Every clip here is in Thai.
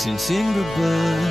สิ้นเสียงระเบิด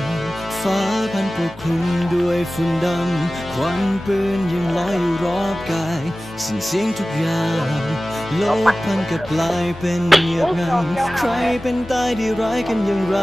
ฟ้าพันปกคลุมด้วยฝุ่นดำควันปืนยังลอยอยู่รอบกายสิ้นเสียงทุกอย่างโลกพันกับกลายเป็นเงียบงันใครเป็นตายดีร้ายกันอย่างไร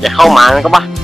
อย่าเข้ามานะก็บ้า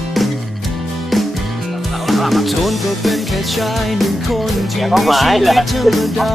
เป็นแค่ชายหนึ่งคนที่มีชีวิตธรรมดา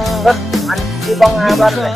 มันที่บ้องอาบ้านใคร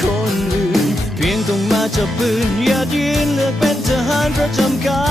คนอื่นเพียงต้องมาจับปืนอย่ายืนเลือกเป็นทหารประจำกา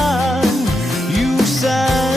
รอยู่แส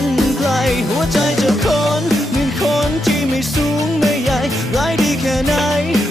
นไกลหัวใจจะคนหมือนคนที่ไม่สูงไม่ใหญ่ร้ายดีแค่ไหน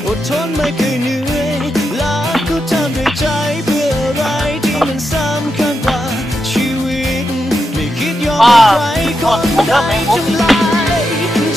อดทนไม่เคยเหนื่อยรักก็ทำด้วยใจเพื่ออะไรที่มันสำคัญกว่าชีวิตไม่คิดยอมใคร คนใดทำลาย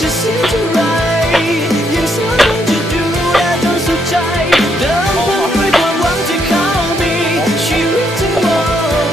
จะเสียเท่าไรยังสามารถจะดูแลจนสุดใจเดิมพันด้วยความหวังที่เขามีชีวิตทั้งหม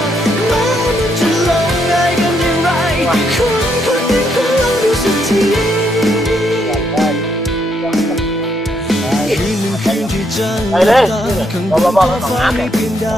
ดแม้มันจะลงง่ายกันอย่างไรคนคนหนึ่งขอเราดูสักทีคืนหนึ่งคืนที่จันทร์และตาข้างบนฟ้าไม่เพียงดา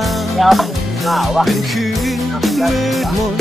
เป็นคืนมืดมน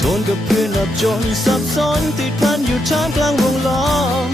ทนกับเพื่อนหลับจนสับสนติดพันอยู่ท่ามกลางวงล้อม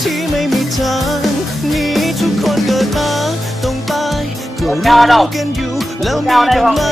ที่ไม่มีทางหนี้ทุกคนเกิดมาต้องตายก็รู้กันอยู่แล้วมีบ้างไหม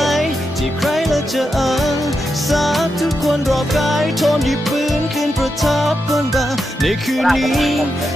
ที่ใครละจะเออสาบทุกคนรอบกายทนหยิบปืนขึ้นประทับบนบ่าในคืนนี้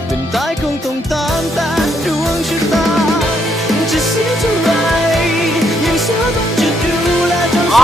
เป็นตายคงต้องตามแต่ดวงชะตาจะเสียเท่าไร แ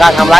กล้าทำไร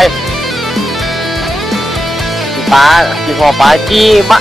จีปลาจีพอปลาจีมะ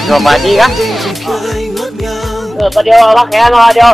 จีพอปลาจีกะเออประเดี๋ยวรักแค่รอเดียว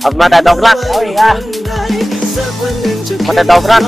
เอามาแต่ดอกรักเอาอีกอะมาแต่ดอกรัก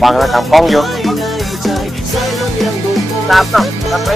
ฟังแล้วทำกล้องอยู่ตามเนาะตามไป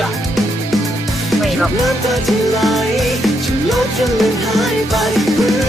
ไม่เนาะ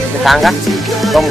ไปทางกันต้ม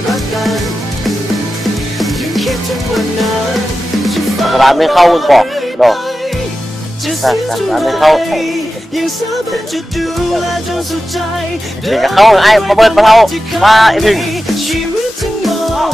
ร้านไม่เข้าคุณบอกดอกแต่ร้านไม่เข้ายังจะเด็กเข้าไอ้มาเบิดมาเข้ามาไอ้ถึงชีวิตทั้งหมด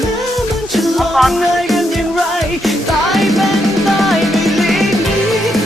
แม้มันจะลงง่ายกันอย่างเป็นตายไม่หลีกหนี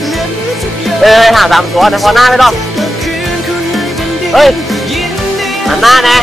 เลือนนี้ทุกอย่างเอ้ยหาสามตัวแต่พอหน้าไม่ต้องเฮ้ย หันหน้าน่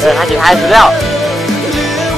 เออห้าสิบห้าสุดแล้ว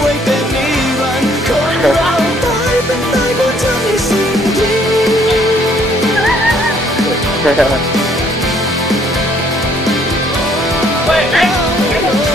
ไว้เป็นนิรันดร์คนเราตายเป็นตายก็ทำในสิ่งดี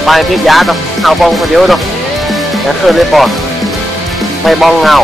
ไปพิษยาต้องเอาบองคนเดียวต้องแล้วคืนเลยปอดไม่บองเงา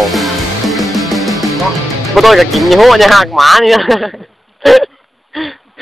บ่ต้องจะกินยี่ห้อจะหักหมาเนี่น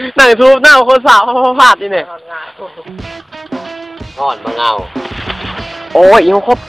ะนั่งทูบหน้าคนสาวพาพาดนี่เนี่ยอ่อนมาเงาโอ้ยอีกครบ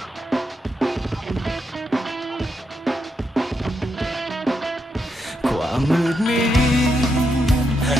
ความมืดมิด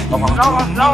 เราเราเรา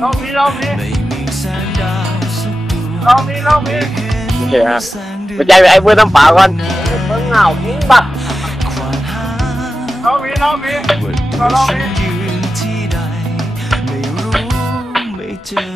เรามีเรามีไม่มีแสงดาวสักดวงเรามีเรามีโอเคฮะไปใจไปไอ้เบื่อน้ำเปล่าก่อนมึงเงามึงบักควานหาเรามีเรามีว่าว่าฉั เจอ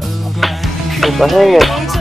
อะไรถูกมาให้ไงมองใจ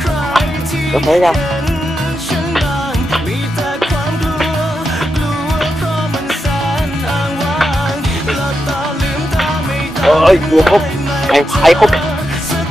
ใครที่ก็ใช้กันเห็นฉันบ้างมีแต่ความกลัวเพราะมันแสนอ้างางหลับตาไม่ได้เอ้ยกลัวครบไอ้ไอ้ครบสัก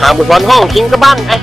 หาบุตรบอลห้องคิงก็บ้านไอ้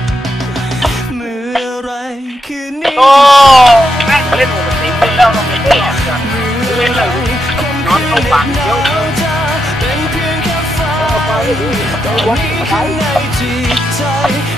ข้างในจิตใจ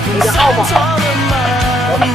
มันสับสนมา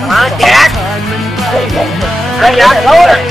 มาแจกมันไประยะเขาเลย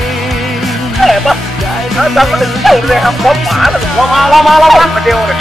ได้ถ้าจำมันถึงเลยครับผมหมาเลยเรามาเรามาเรามาเดียวเลย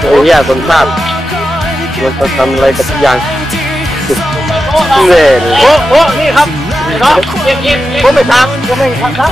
เฮ้ยอย่าคนทราบมันจะทำอะไรกับทุกอย่างเล่นโอ้โหนี่ครับเนาะเย็นเย็นผมไม่ทำผมไม่ทำครับ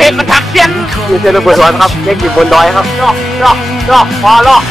เอ็มันถักเสียนมีเซนบนสวนครับเจ๊กอยู่บนดอยครับรอกรอก รอกพอรอก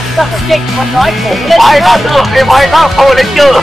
เจ๊กบนดอยผมเล่นไปครับไอ้บอยครับเขาเล่นเยอะ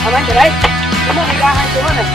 เอาไหมจะได้จะไม่ได้ให้ตัวนึง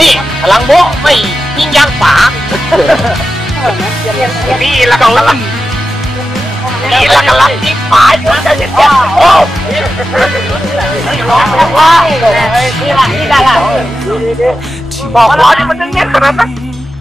นี่พลัง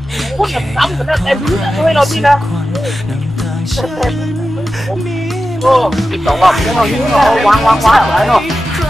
โบไม่ยิงยางป่านี่ละกันละนี่ละกันละยิงป่าอยู่จะเห็นว่าโอ้ว้าวนี่ละนี่ละบอกว่ามันนึงเนี่ยขนาดนั้นพูดกับซ้ำกันะเต็มให้เราพี่นะโอ้สิบสองรอบวางวางวางอะไรเนาะใคร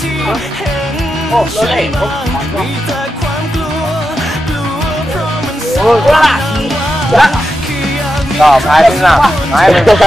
ที่เห็นโอ้เลยผมมีแต่ความกลัวกลัวเพราะโอ้ยว่าละคืออยากมีต่อพายเป็นลักพายเป็นเข้าใจ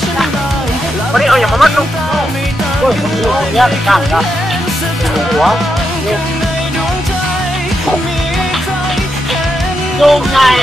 ฉันบ้างวันนี้เอาอย่างมามัดลูกไม่ต้องโอ้ยผมอยู่ตรงนี้ข้างนหัวในด ห็นลูกนาย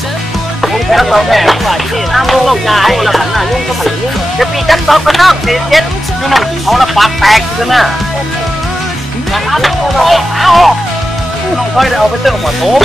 เจ็บปวดผมแพ้สองแผลกว่าที่นี่น้ำลูกนายละขันหน้ายุ่งก็ผันยุ่งจะปีจันตอกกันนองเย็นเย็นนี่มันเขาละปากแตกกันน่ะเอาเอาน้องค่อยได้เอาไปเติมหัวโถม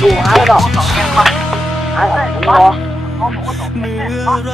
ดูหาแล้วดอกสองแก้วมาหายไปรอเมื่อไร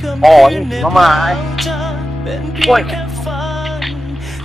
ก็อ๋อไม่นี่นึกมามาจะเป็นเพียงแค่ฝัน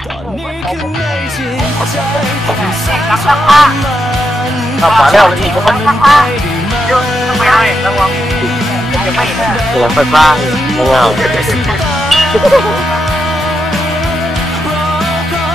ตอนนี้ข้างในจิตใจมันสับสนมัน ขับมาแล้วนี่ผมมันไปไม่ให้ระวังจะไม่ระวังไฟฟ้าเงา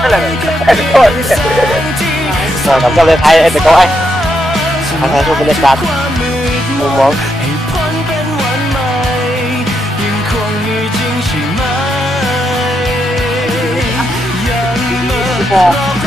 นั่นแหละโทษที่เสร็จผมก็เลยไทยไอ้เป็นเขาไอ้ทางไทยทุกบรรยากาศความมืดมมุมมองให้พ้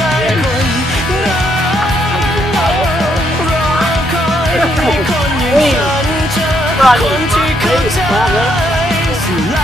เจอคนที่เข้าใจสิ่งไร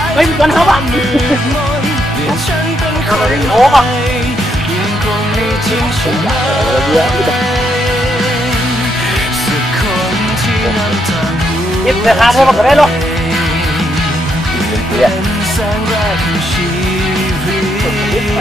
ความมืดมนเปลี่ยนฉันเป็นคนใหม่ยังคงมีจริงใช่ไหมสักคนที่นำทางหัวยิบเลยครับให้มันก็ได้หรอเป็นแสงแรกของชีวิต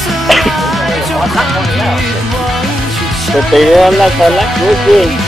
สลายจนความผิดหวังที่ฉันเตือนแล้วคนรักรู้จริง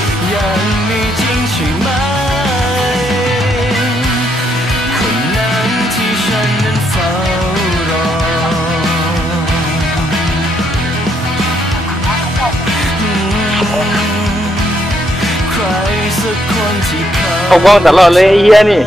เขาเขากล้องตลอดเลยไอ้เฮียนี่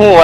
มั่ว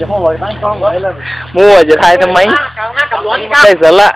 จะห้องลอยตั้งกล้องไว้เลยมั่วจะทายทำไมได้สาระ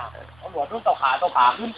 ตำรวจต้องเตาขาเตาขาขึ้น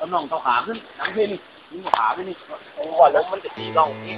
ตำรวจเตาขาขึ้นน้ำเพนี่ยิงขาไปนี่ก่อนลงมันจะตีร่องนี่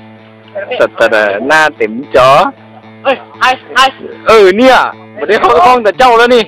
แต่แต่หน้าเต็มจอเฮ้ยไอ้ไอ้เออเนี่ยไม่ได้เข้ากล้องแต่เจ้าแล้วนี่